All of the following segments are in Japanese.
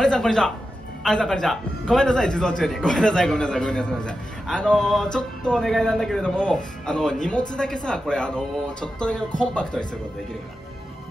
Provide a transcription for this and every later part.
お兄さんこんにちは。あれさんこんにちは。ごめんなさい自動中に。ごめんなさいごめんなさいごめんなさい。ごめんなさいあのー、ちょっとお願いなんだけれどもあの荷物だけさこれあのー、ちょっとだけコンパクトにすることできるか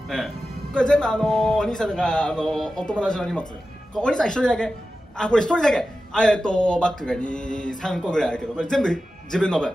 なうんこれ全部あのー、お兄さんとかあのお友達の荷物。お兄さん一人だけ。あこれ一人だけ。えっとバッグが23個ぐらいあるけどこれ全部自分の分。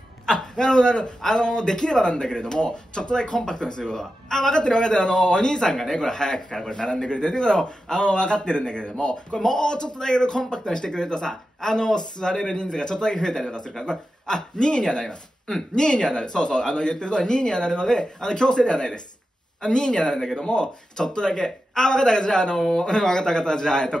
あ、なるほど、なるほど。あの、できればなんだけれども、ちょっとだけコンパクトにすることは。あ、分かってる分かってる。あの、お兄さんがね、これ早くからこれ並んでくれてるってことも、あの、分かってるんだけれども、これもうちょっとだけコンパクトにしてくれるとさ、あの、座れる人数がちょっとだけ増えたりとかするから、これ、あ、2位にはなります。うん、2位にはなる。そうそう、あの、言ってる通り2位にはなるので、あの、強制ではないです。2位にはなるんだけども、ちょっとだけ、あ、わかったじゃあ、あのー、わかったわかった、じゃあ、えっと、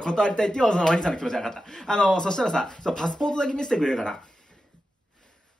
断りたいっていう、そのお兄さんの気持ちは分かった。あのー、そしたらさ、パスポートだけ見せてくれるかな。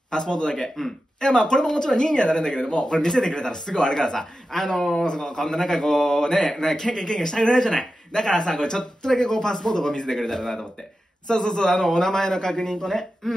パスポートだけ。うん。いや、まあ、これももちろん2位にはなるんだけれども、これ見せてくれたらすぐ終わるからさ、あのー、その、こんななんかこう、ね、なんかケンケンケンケンしたくないじゃない。だからさ、これちょっとだけこう、パスポートを見せてくれたらなと思って。そうそうそう、あの、お名前の確認とね、うん、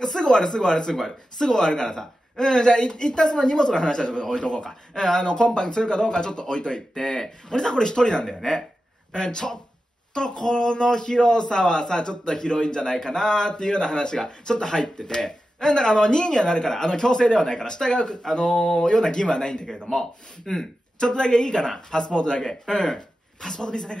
うん。すぐ終わる、すぐ終わる、すぐ終わる。すぐ終わるからさ。うん、じゃあ、一旦その荷物の話はちょっと置いとこうか。うん、あの、コンパクトするかどうかちょっと置いといて、俺さ、これ一人なんだよね。うん、ちょっとこの広さはさ、ちょっと広いんじゃないかなっていうような話がちょっと入ってて、だからあの、2位にはなるから、あの、強制ではないから、従う、あのー、ような義務はないんだけれども、うん。ちょっとだけいいかなパスポートだけ。うん。パスポート見せてく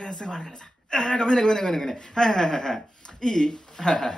れるすぐあるからさ。ああ、ごめんねごめんねごめんねごめんね。はいはいはいはい。いいはいはいはい。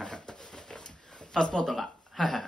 パスポートが。はいはい。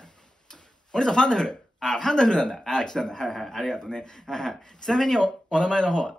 お兄さんファンダフル。あ、ファンダフルなんだ。あ、来たんだ。はいはい。ありがとうね。はいはい。ちなみにお、お名前の方は？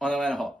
お名前の方。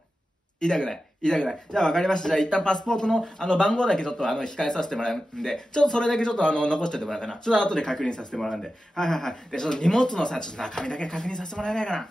言いたくない。言いたくない。じゃあ分かりました。じゃあ一旦パスポートのあの番号だけちょっとあの控えさせてもらうんで、ちょっとそれだけちょっとあの残しておいてもらうかな。ちょっと後で確認させてもらうんで。はいはいはい。で、ちょっと荷物のさ、ちょっと中身だけ確認させてもらえないか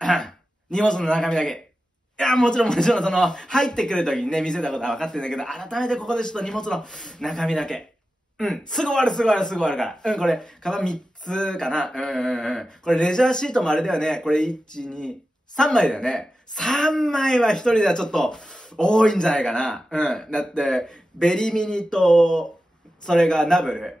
な。荷物の中身だけ。いや、もちろんもちろんその、入ってくるときにね、見せたことは分かってるんだけど、改めてここでちょっと荷物の中身だけ。うん。すぐ終わる、すぐ終わる、すぐ終わるから。うん、これ、カバン3つかな。うんうんうん。これ、レジャーシートもあれだよね。これ、1、2、3枚だよね。3枚は1人ではちょっと、多いんじゃないかな。うん。だって、ベリミニと、それがナブル。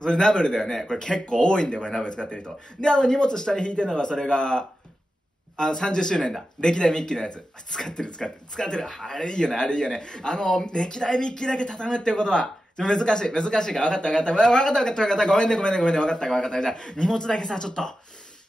それナブルだよね。これ結構多いんだよ、これナブル使ってる人。で、あの荷物下に引いてるのが、それが、あの、30周年だ。歴代ミッキーのやつ。使ってる、使ってる。使ってる。あれいいよね、あれいいよね。あの、歴代ミッキーだけ畳むっていうことは、難しい、難しいから。分かった、分かった。分かった、分かった、ごめんね、ごめんね、ごめんね。分かった、分かった。じゃあ、荷物だけさ、ちょっと、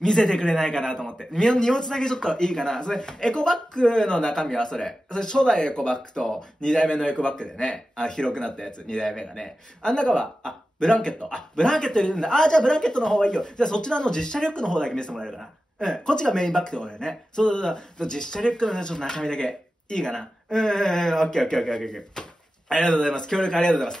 見せてくれないかなと思って。荷物だけちょっといいかな。それ、エコバッグの中身はそれ。それ初代エコバッグと2代目のエコバッグでね。あ、広くなったやつ、2代目がね。あん中は、あ、ブランケット。あ、ブランケット入れるんだ。あ、じゃあブランケットの方がいいよ。じゃあそっちのあの実写リュックの方だけ見せてもらえるかな。うん。こっちがメインバッグってことだよね。そうそうそう。実写リュックのちょっと中身だけ。いいかな。うん、うん、うん、オッケーオッケーオッケーオッケー。ありがとうございます。協力ありがとうござい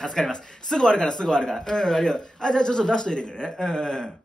ます。助かります。すぐ終わるから、すぐ終わるから。うん、ありがとう。あ、じゃあちょっと出しといてくれね。うん、うん。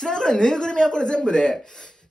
ちなみにこれ、ぬいぐるみはこれ全部で、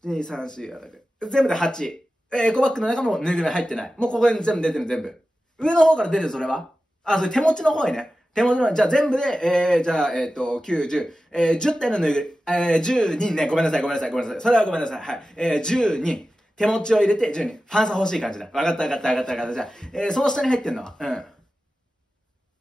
2、3、4、全部で8。え、エコバッグの中もぬいぐるみ入ってない。もうここに全部出てる、全部。上の方から出てる、それはあ、それ手持ちの方にね。手持ちの、じゃあ全部で、えー、じゃあ、えっ、ー、と、9、10、えー、10体のぬいぐるみ、えー、12ね、ごめんなさい、ごめんなさい、ごめんなさい。それはごめんなさい。はい。えー、12。手持ちを入れて、12。ファンサ欲しい感じだ。わかったわかったわかったわかった。じゃあ、えー、その下に入ってんのは、うん。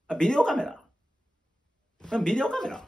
あ、ビデオカメラ？ビデオカメラ？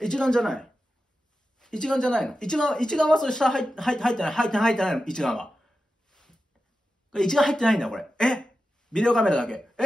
一眼じゃない。一眼じゃないの一眼、一眼はそれ下入って入って入ってない、入って入ってないの一眼は。これ一眼入ってないんだ、これ。え？ビデオカメラだけ。え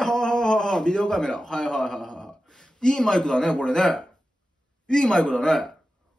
ー、ははははビデオカメラ。はいはいはいはい。いいマイクだね、これね。いいマイクだね。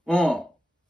う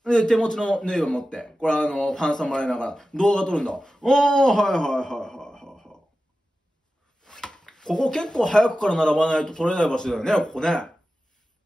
ん。で、手持ちの縫いを持って、これあの、ファンさんもらいながら動画撮るんだ。おー、はいはいはいはいはい。ここ結構早くから並ばないと撮れない場所だよね、ここね。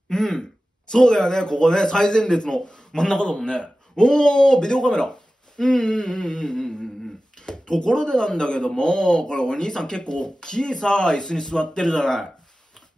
うん。そうだよね、ここね、最前列の真ん中だもんね。おー、ビデオカメラ。うんうんうんうんうんうん。ところでなんだけども、これお兄さん結構大きいさ、椅子に座ってるじゃない。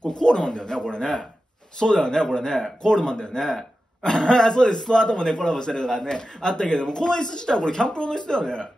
これコールマンだよね、これね。そうだよね、これね。コールマンだよね。そうです、ストアートもね、コラボしてるからね、あったけども、この椅子自体これキャンプ用の椅子だよね。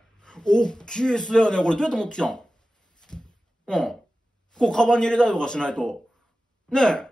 大きい椅子だよね。これどうやって持ってきたのうん。こう、カバンに入れたりとかしないと。ねえ。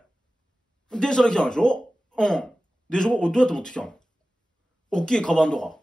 電車で来たんでしょ？うん。でしょどうやって持ってきたの？大きいカバンと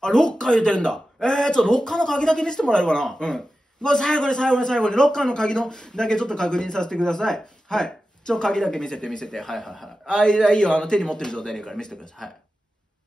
か。あ、ロッカー入れてるんだ。えー、ちょっとロッカーの鍵だけ見せてもらえるかな？うん。これ最後に最後に最後に、ロッカーの鍵のだけちょっと確認させてください。はい。ちょ、鍵だけ見せて見せて。はいはいはい。あ、いいいよ。あの、手に持ってる状態でいいから見せてください。はい。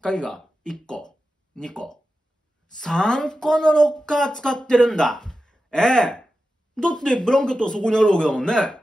鍵が1個、2個、3個のロッカー使ってるんだ。ええだってブランケットはそこにあるわけだもんね。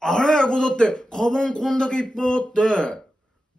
あれ？これだって、カバンこんだけいっぱいあって、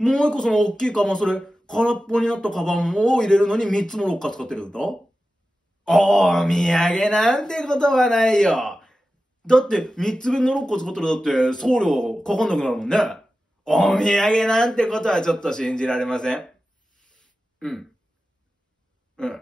もう一個その大きいカバン、それ、空っぽになったカバンを入れるのに三つもロッカー使ってるんだお土産なんてことはないよ。だって三つ分のロッカー使ったらだって送料かかんなくなるもんね。お土産なんてことはちょっと信じられません。うん。うん。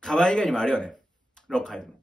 カバン以外にもあるよね。ロッカーにも。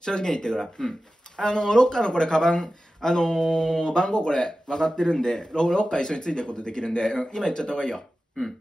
正直に言ってくら。うん。あの、ロッカーのこれ、カバン、あのー、番号これ、分かってるんで、ロロッカー一緒についてることできるんで、うん、今言っちゃった方がいいよ。うん。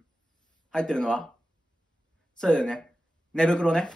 入ってるのは？そうだよね。寝袋ね。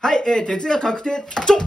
はい、えー、徹夜確定。ちょっ